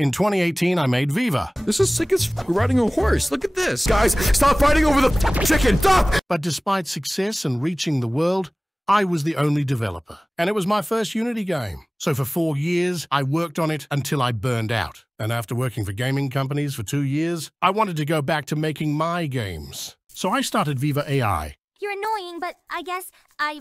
In 2018, I made Viva. This is sick as f- riding a horse. Look at this. Guys, stop fighting over the f- chicken. Stop! But despite success and reaching the world, I was the only developer. And it was my first Unity game. So for four years, I worked on it until I burned out. And after working for gaming companies for two years, I wanted to go back to making my games. So I started Viva AI. You're annoying, but I guess I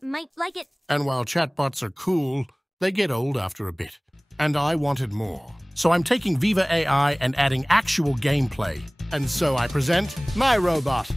might like it. And while chatbots are cool, they get old after a bit. And I wanted more. So I'm taking Viva AI and adding actual gameplay. And so I present my robot.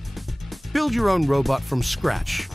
Build your own robot from scratch.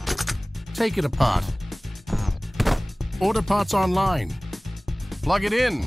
Take it apart. Order parts online. Plug it in.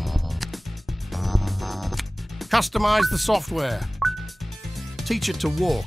Customize the software. Teach it to walk.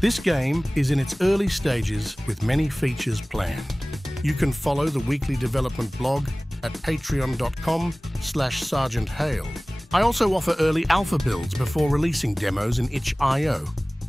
This game is in its early stages with many features planned. You can follow the weekly development blog at patreon.com slash Sergeant Hale. I also offer early alpha builds before releasing demos in itch.io.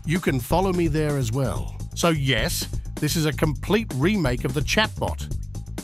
You can follow me there as well. So yes, this is a complete remake of the chatbot.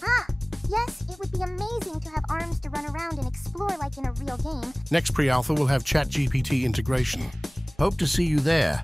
Ah, yes, it would be amazing to have arms to run around and explore like in a real game. Next pre-alpha will have ChatGPT integration. Hope to see you there.